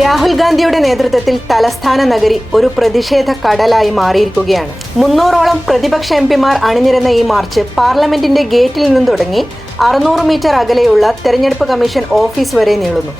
രാഹുൽ ഗാന്ധിയുടെ നേതൃത്വത്തിൽ തലസ്ഥാന നഗരി ഒരു പ്രതിഷേധ കടലായി മാറിയിരിക്കുകയാണ്. മുന്നൂറോളം പ്രതിപക്ഷ എം പിമാർ അണിനിരന്ന ഈ മാർച്ച് പാർലമെന്റിന്റെ ഗേറ്റിൽ നിന്നും തുടങ്ങി അറുന്നൂറ് മീറ്റർ അകലെയുള്ള തെരഞ്ഞെടുപ്പ് കമ്മീഷൻ ഓഫീസ് വരെ നീളുന്നു.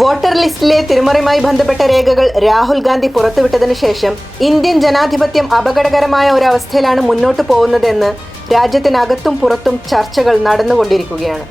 വോട്ടർ ലിസ്റ്റിലെ തിരുമറിയുമായി ബന്ധപ്പെട്ട രേഖകൾ രാഹുൽ ഗാന്ധി പുറത്തുവിട്ടതിനു ശേഷം ഇന്ത്യൻ ജനാധിപത്യം അപകടകരമായ ഒരവസ്ഥയിലാണ് മുന്നോട്ടു പോകുന്നതെന്ന് രാജ്യത്തിനകത്തും പുറത്തും ചർച്ചകൾ നടന്നുകൊണ്ടിരിക്കുകയാണ്.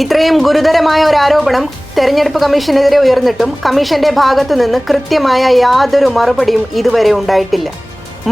ഇത്രയും ഗുരുതരമായ ഒരു ആരോപണം തെരഞ്ഞെടുപ്പ് കമ്മീഷനെതിരെ ഉയർന്നിട്ടും കമ്മീഷന്റെ ഭാഗത്തു നിന്ന് കൃത്യമായ യാതൊരു മറുപടിയും ഇതുവരെ ഉണ്ടായിട്ടില്ല.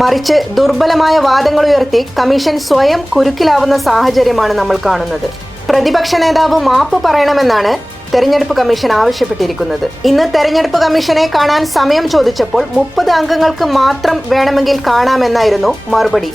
മറിച്ച് ദുർബലമായ വാദങ്ങൾ ഉയർത്തി കമ്മീഷൻ സ്വയം കുരുക്കിലാവുന്ന സാഹചര്യമാണ് നമ്മൾ കാണുന്നത്. പ്രതിപക്ഷ നേതാവ് മാപ്പ് പറയണമെന്നാണ് തെരഞ്ഞെടുപ്പ് കമ്മീഷൻ ആവശ്യപ്പെട്ടിരിക്കുന്നത്. ഇന്ന് തെരഞ്ഞെടുപ്പ് കമ്മീഷനെ കാണാൻ സമയം ചോദിച്ചപ്പോൾ മുപ്പത് അംഗങ്ങൾക്ക് മാത്രം വേണമെങ്കിൽ കാണാമെന്നായിരുന്നു മറുപടി.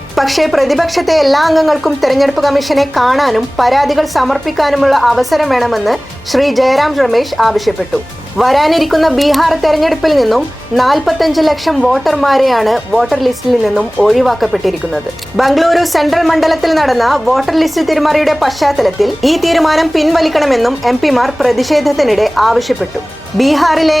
പക്ഷേ പ്രതിപക്ഷത്തെ എല്ലാ അംഗങ്ങൾക്കും തെരഞ്ഞെടുപ്പ് കമ്മീഷനെ കാണാനും പരാതികൾ സമർപ്പിക്കാനുമുള്ള അവസരം വേണമെന്ന് ശ്രീ ജയറാം രമേശ് ആവശ്യപ്പെട്ടു. വരാനിരിക്കുന്ന ബീഹാർ തെരഞ്ഞെടുപ്പിൽ നിന്നും നാൽപ്പത്തഞ്ച് ലക്ഷം വോട്ടർമാരെയാണ് വോട്ടർ ലിസ്റ്റിൽ നിന്നും ഒഴിവാക്കപ്പെട്ടിരിക്കുന്നത്. ബംഗളൂരു സെൻട്രൽ മണ്ഡലത്തിൽ നടന്ന വോട്ടർ ലിസ്റ്റ് തിരിമറിയുടെ പശ്ചാത്തലത്തിൽ ഈ തീരുമാനം പിൻവലിക്കണമെന്നും എം പിമാർ പ്രതിഷേധത്തിനിടെ ആവശ്യപ്പെട്ടു. ബീഹാറിലെ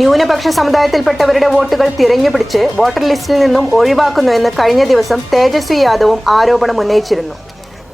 ന്യൂനപക്ഷ സമുദായത്തിൽപ്പെട്ടവരുടെ വോട്ടുകൾ തിരഞ്ഞുപിടിച്ച് വോട്ടർ ലിസ്റ്റിൽ നിന്നും ഒഴിവാക്കുന്നുവെന്ന് കഴിഞ്ഞ ദിവസം തേജസ്വി യാദവും ആരോപണം ഉന്നയിച്ചിരുന്നു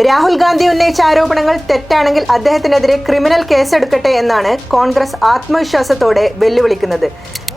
രാഹുൽ ഗാന്ധി ഉന്നയിച്ച ആരോപണങ്ങൾ തെറ്റാണെങ്കിൽ അദ്ദേഹത്തിനെതിരെ ക്രിമിനൽ കേസെടുക്കട്ടെ എന്നാണ് കോൺഗ്രസ് ആത്മവിശ്വാസത്തോടെ വെല്ലുവിളിക്കുന്നത്.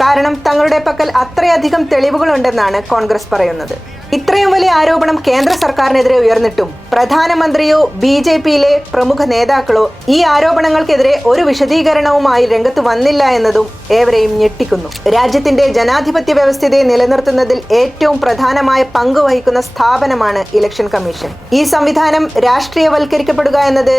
കാരണം തങ്ങളുടെ പക്കൽ അത്രയധികം തെളിവുകളുണ്ടെന്നാണ് കോൺഗ്രസ് പറയുന്നത്. ഇത്രയും വലിയ ആരോപണം കേന്ദ്ര സർക്കാരിനെതിരെ ഉയർന്നിട്ടും പ്രധാനമന്ത്രിയോ ബി ജെ പിയിലെ പ്രമുഖ നേതാക്കളോ ഈ ആരോപണങ്ങൾക്കെതിരെ ഒരു വിശദീകരണവുമായി രംഗത്ത് വന്നില്ല എന്നതും ഏവരെയും ഞെട്ടിക്കുന്നു. രാജ്യത്തിന്റെ ജനാധിപത്യ വ്യവസ്ഥിതിയെ നിലനിർത്തുന്നതിൽ ഏറ്റവും പ്രധാനമായ പങ്ക് വഹിക്കുന്ന സ്ഥാപനമാണ് ഇലക്ഷൻ കമ്മീഷൻ. ഈ സംവിധാനം രാഷ്ട്രീയവൽക്കരിക്കപ്പെടുക എന്നത്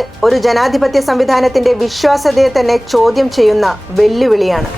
ഒരു ജനാധിപത്യ സംവിധാനത്തിന്റെ വിശ്വാസ്യതയെ തന്നെ ചോദ്യം ചെയ്യുന്ന വെല്ലുവിളിയാണ്.